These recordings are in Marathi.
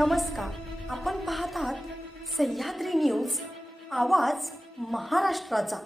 नमस्कार. आपण पाहत आहात सह्याद्री न्यूज आवाज महाराष्ट्राचा.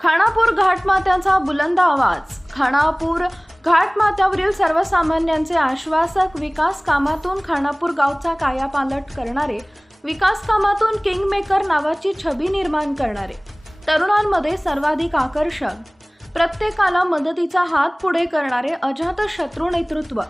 खानापूर घाटमात्याचा बुलंद आवाज. खानापूर घाटमात्यावरील सर्वसामान्यांचे आश्वासक विकास कामातून खानापूर गावचा कायापालट करणारे विकास कामातून किंगमेकर नावाची छबी निर्माण करणारे. तरुणांमध्ये सर्वाधिक आकर्षक प्रत्येकाला मदतीचा हात पुढे करणारे अजात शत्रू नेतृत्व.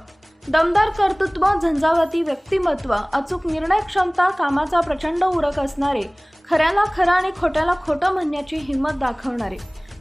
दमदार कर्तृत्व झंझावती व्यक्तिमत्व अचूक निर्णय क्षमता कामाचा प्रचंड उरक असणारे खऱ्याला खरं आणि खोट्याला खोटं म्हणण्याची हिंमत दाखवणारे.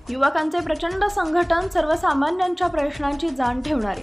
युवकांचे प्रचंड संघटन सर्वसामान्यांच्या प्रश्नांची जाण ठेवणारे.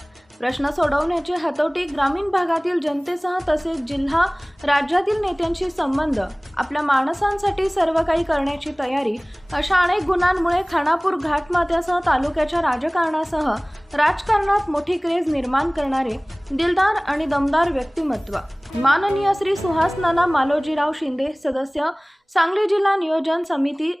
प्रश्न सोडवण्याची हातोटी ग्रामीण भागातील जनतेसह तसेच जिल्हा राज्यातील नेत्यांशी संबंध आपल्या माणसांसाठी सर्व काही करण्याची तयारी अशा अनेक गुणांमुळे खानापूर घाटमात्यासह तालुक्याच्या राजकारणासह राजकारणात मोठी क्रेज निर्माण करणारे दिलदार आणि दमदार व्यक्तिमत्व. माननीय श्री सुहास नाना मालोजीराव शिंदे सदस्य सांगली जिल्हा नियोजन समिती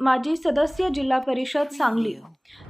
माजी सदस्य जिल्हा परिषद सांगली.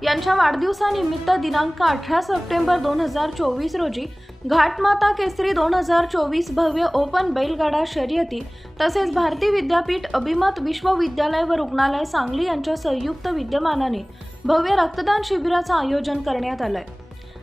यांच्या वाढदिवसानिमित्त दिनांक अठरा सप्टेंबर दोन हजार चोवीस रोजी घाटमाता केसरी दोन हजार चोवीस भव्य ओपन बैलगाडा शर्यती तसेच भारती विद्यापीठ अभिमत विश्वविद्यालय व रुग्णालय सांगली यांच्या संयुक्त विद्यमानाने भव्य रक्तदान शिबिराचं आयोजन करण्यात आलंय.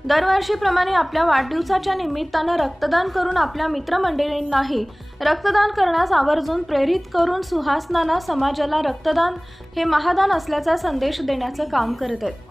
दरवर्षीप्रमाणे आपल्या वाढदिवसाच्या निमित्तानं रक्तदान करून आपल्या मित्रमंडळींनाही रक्तदान करण्यास आवर्जून प्रेरित करून सुहासनाना समाजाला रक्तदान हे महादान असल्याचा संदेश देण्याचं काम करत आहेत.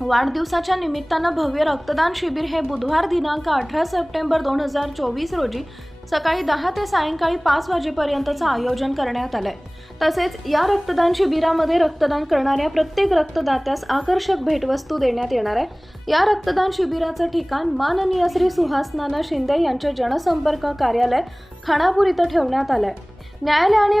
वाढदिवसाच्या निमित्तानं भव्य रक्तदान शिबिर हे बुधवार दिनांक अठरा सप्टेंबर दोन हजार चोवीस रोजी सकाळी दहा ते सायंकाळी पाच वाजेपर्यंतचं आयोजन करण्यात आलंय. तसेच या रक्तदान शिबिरामध्ये रक्तदान करणाऱ्या प्रत्येक रक्तदात्यास आकर्षक भेटवस्तू देण्यात येणार आहे. या रक्तदान शिबिराचं ठिकाण माननीय श्री सुहासनाना शिंदे यांचे जनसंपर्क कार्यालय खानापूर इथं ठेवण्यात आलं आहे न्यायालयाने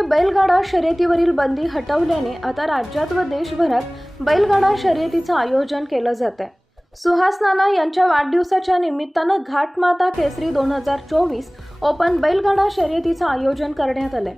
बैलगाडा शर्यतीवरील बंदी हटवल्याने आता राज्यात व देशभरात बैलगाडा शर्यतीचं आयोजन केलं जात आहे सुहास नाना यांच्या वाढदिवसाच्या निमित्तानं घाटमाता केसरी दोन हजार चोवीस ओपन बैलगाडा शर्यतीचं आयोजन करण्यात आलंय.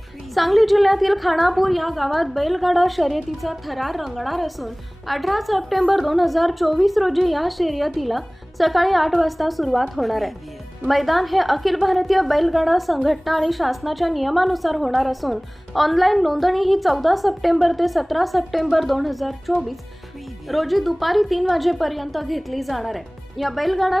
सांगली जिल्ह्यातील खानापूर या गावात बैलगाडा शर्यतीचा थरार रंगणार असून अठरा सप्टेंबर दोन हजार चोवीस रोजी या शर्यतीला सकाळी आठ वाजता सुरुवात होणार आहे. मैदान हे अखिल भारतीय बैलगाडा संघटना आणि शासनाच्या नियमानुसार होणार असून ऑनलाईन नोंदणी ही चौदा सप्टेंबर ते सतरा सप्टेंबर दोन हजार चोवीस रोजी दुपारी तीन वाजेपर्यंत घेतली जाणार आहे. या बैलगाडा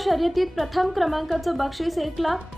शर्यतीत प्रथम क्रमांकाचं बक्षीस एक लाख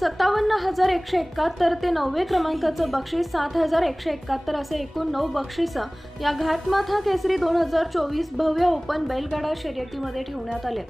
सत्तावन्न हजार एकशे एकाहत्तर ते नववे क्रमांकाचं बक्षीस सात हजार एकशे एकाहत्तर असे एकूण नऊ बक्षिसं या घाटमाथा केसरी दोन हजार चोवीस भव्य ओपन बैलगाडा शर्यतीमध्ये ठेवण्यात आले.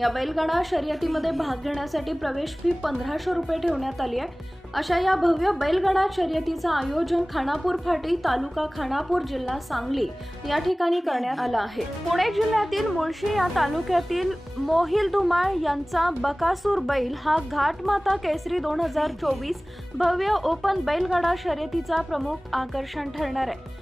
या बैलगाडा शर्यतीमध्ये भाग घेण्यासाठी प्रवेश फी पंधराशे रुपये ठेवण्यात आली आहे. अशा या भव्य बैलगाडा शर्यतीचं आयोजन खानापूर फाटी तालुका खानापूर जिल्हा सांगली या ठिकाणी करण्यात आलं आहे. पुणे जिल्ह्यातील मुळशी या तालुक्यातील मोहिल धुमाळ यांचा बकासूर बैल हा घाटमाता केसरी दोन हजार चोवीस भव्य ओपन बैलगाडा शर्यतीचा प्रमुख आकर्षण ठरणार आहे.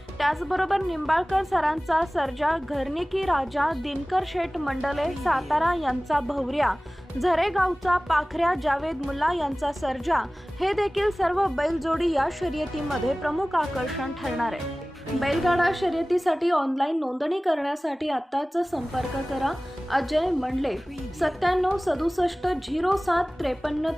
त्याचबरोबर निंबाळकर सरांचा सर्जा घरनिकी राजा दिनकर शेठ मंडले सातारा यांचा भवऱ्या झरेगावचा पाखऱ्या जावेद मुल्ला यांचा सर्जा हे देखील सर्व बैलजोडी या शर्यतीमध्ये प्रमुख आकर्षण ठरणार आहे. बैलगाडा शर्यतीसाठी ऑनलाईन नोंदणी करण्यासाठी आत्ताच संपर्क करा. अजय मंडले सत्त्याण्णव सदुसष्ट झिरो सात त्रेपन्न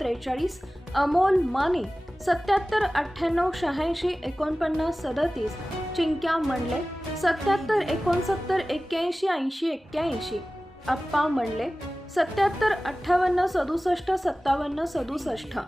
त्रेचाळीस अमोल माने सत्याहत्तर अठ्ठ्याण्णव शहाऐंशी एकोणपन्नास सदतीस चिंक्या मंडले सत्याहत्तर एकोणसत्तर एक्क्याऐंशी ऐंशी एक्क्याऐंशी. अप्पा मंडले सत्याहत्तर अठ्ठावन्न सदुसष्ट सत्तावन्न सदुसष्ट.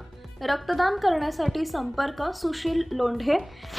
रक्तदान करण्यासाठी संपर्क सुशील लोंढे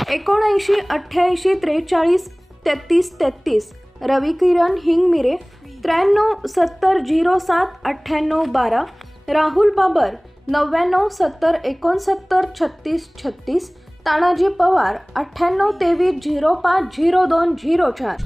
एकोणऐंशी अठ्ठ्याऐंशी त्रेचाळीस तेहतीस तेहतीस. रविकिरण हिंगमिरे त्र्याण्णव सत्तर झिरो सात अठ्ठ्याण्णव बारा. राहुल बाबर नव्याण्णव सत्तर एकोणसत्तर छत्तीस छत्तीस तानाजी पवार अठ्ठ्याण्णव तेवीस झिरो पाच झिरो दोन झिरो चार.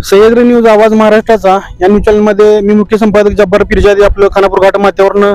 सह्याद्री न्यूज आवाज महाराष्ट्राचा. या न्यूज चॅनलमध्ये मी मुख्य संपादक जब्बार पिरजादी आपलं खानापूर घाट माथ्यावरनं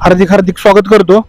हार्दिक हार्दिक स्वागत करतो.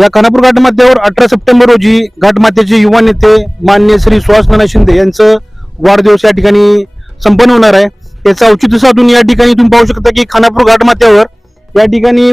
या खानापूर घाट माथ्यावर अठरा सप्टेंबर रोजी घाटमाथ्याचे युवा नेते मान्य श्री सुहास नाना शिंदे यांचं वाढदिवस या ठिकाणी संपन्न होणार आहे. त्याचं औचित्य साधून या ठिकाणी तुम्ही पाहू शकता की खानापूर घाट माथ्यावर या ठिकाणी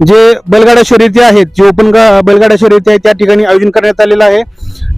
जे बैलगाडा शर्यती आहेत जे ओपन गा बैलगाडा शर्यती आहेत त्या ठिकाणी आयोजन करण्यात आलेलं आहे.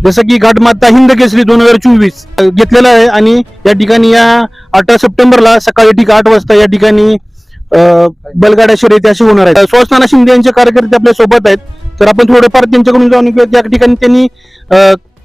जसं की घाटमाता हिंद केसरी दोन हजार चोवीस घेतलेला आहे आणि या ठिकाणी या अठरा सप्टेंबरला सकाळी ठीक आठ वाजता या ठिकाणी बलगाडा शर्यती अशी होणार आहेत. स्वस्ताना शिंदे यांचे कार्यकर्ते आपल्यासोबत आहेत. तर आपण थोडंफार त्यांच्याकडून जाऊन घेऊया त्या ठिकाणी त्यांनी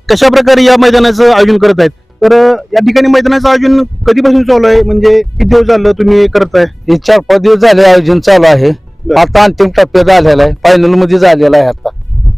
कशा प्रकारे या मैदानाचं आयोजन करत आहेत. तर या ठिकाणी मैदानाचं आयोजन कधीपासून चालू आहे? म्हणजे किती दिवस झालं तुम्ही करताय? हे चार पाच दिवस झाले आयोजन चालू आहे. आता अंतिम टप्प्यात आलेला आहे. फायनलमध्ये झालेला आहे आता.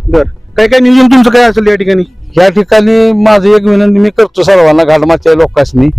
बर. काय काय नियोजन तुमचं काय असेल या ठिकाणी? या ठिकाणी माझी एक विनंती मी करतो सर्वांना घाटमाच्या लोकांनी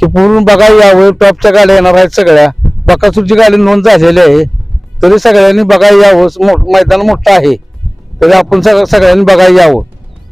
की पूर्ण बघा यावं टॉपच्या गाड्या येणार आहेत सगळ्या. बकासूरची गाडी नोंद झालेली आहे. तरी सगळ्यांनी बघा यावं. मैदान मोठं आहे. तरी आपण सग- सगळ्यांनी बघा यावं.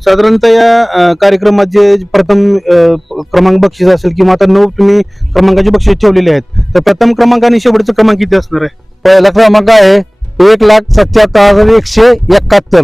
साधारणतः या कार्यक्रमात जे प्रथम क्रमांक बक्षीस असेल किंवा आता नऊ तुम्ही क्रमांकाचे बक्षीस ठेवलेले आहेत तर प्रथम क्रमांक आणि शेवटचा क्रमांक किती असणार आहे? पहिला क्रमांक आहे एक लाख सत्याहत्तर हजार एकशे एकाहत्तर.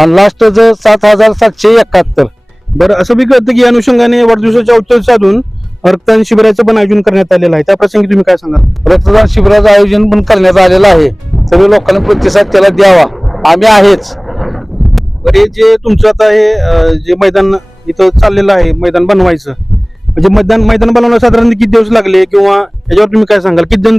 आणि लास्टचं सात हजार सातशे एकाहत्तर. बरं असं बी कळतं की या अनुषंगाने वाढदिवसाच्या औचित्य साधून रक्तदान शिबिराचं पण आयोजन करण्यात आलेलं आहे. त्या प्रसंगी तुम्ही काय सांगाल? रक्तदान शिबिराचं आयोजन पण करण्यात आलेलं आहे. सर्व लोकांनी प्रतिसाद त्याला द्यावा. आम्ही आहेच. बरं हे जे तुमचं आता हे जे मैदान इथं चाललेलं आहे मैदान बनवायचं. म्हणजे मैदान मैदान बनवण्याला साधारण किती दिवस लागले? किंवा याच्यावर तुम्ही काय सांगाल? किती जण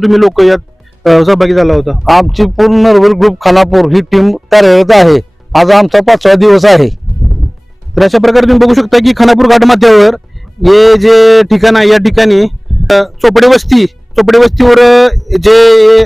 तुम्ही लोक यात सहभागी झाला होता. आमची पूर्ण नर्वल ग्रुप खानापूर ही टीम कार्यरत आहे. आज आमचा पाचवा दिवस आहे. तर अशा प्रकारे तुम्ही बघू शकता की खानापूर घाट माथ्यावर हे जे ठिकाण आहे या ठिकाणी चोपडे वस्ती चोपडे वस्तीवर जे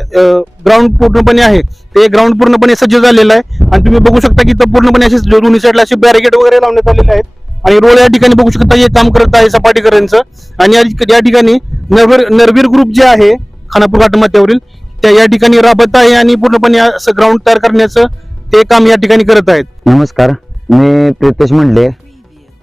ग्राउंड पूर्णपणे आहे ते ग्राउंड पूर्णपणे सज्ज झालेलं आहे. आणि तुम्ही बघू शकता की इथं पूर्णपणे असे दोन्ही साईडला असे बॅरिकेड वगैरे लावण्यात आलेले आहेत. आणि रोड या ठिकाणी बघू शकता हे काम करत आहे सपाटीकरांचं. आणि या- ठिकाणी नरवीर नरवीर ग्रुप जे आहे खानापूर घाट माथ्यावरील त्या या ठिकाणी राबत आहे आणि पूर्णपणे असं ग्राउंड तयार करण्याचं ते काम या ठिकाणी करत आहेत. नमस्कार. मी प्रितेश मंडले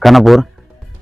खानापूर.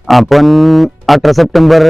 आपण अठरा सप्टेंबर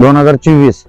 दोन हजार चोवीस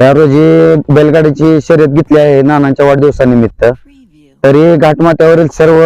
त्या रोजी बैलगाडीची शर्यत घेतली आहे नानांच्या वाढदिवसानिमित्त. तरी घाटमाथ्यावरील सर्व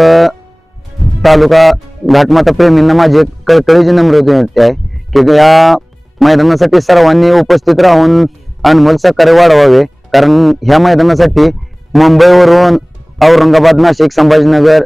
तालुका घाटमाता प्रेमींना माझी कळकळीची नम्र विनंती आहे की या मैदानासाठी सर्वांनी उपस्थित राहून अनमोल सहकार्य वाढवावे. कारण ह्या मैदानासाठी मुंबईवरून औरंगाबाद नाशिक संभाजीनगर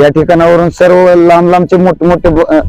या ठिकाणावरून सर्व लांब लांबचे मोठे मोठे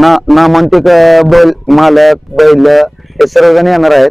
ना नामांतिक बैल मालक बैल हे सर्वजण येणार आहेत.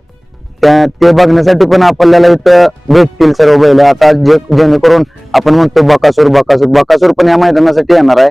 त्या ते बघण्यासाठी पण आपल्याला इथं भेटतील सर्व बैल. आता जे जेणेकरून आपण म्हणतो बकासूर बकासूर बकासूर पण या मैदानासाठी येणार आहे.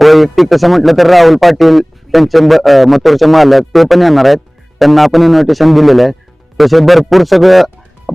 वैयक्तिक तसं म्हटलं तर राहुल पाटील त्यांचे मथुरचे मालक ते पण येणार आहेत. त्यांना आपण इन्व्हिटेशन दिलेलं आहे. तसे भरपूर सगळं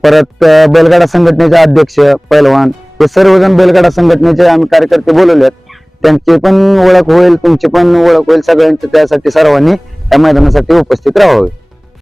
परत बैलगाडा संघटनेचे अध्यक्ष पैलवान हे सर्वजण बैलगाडा संघटनेचे आम्ही कार्यकर्ते बोलवले आहेत. त्यांची पण ओळख होईल तुमची पण ओळख होईल सगळ्यांची त्यासाठी सर्वांनी या मैदानासाठी उपस्थित राहावे.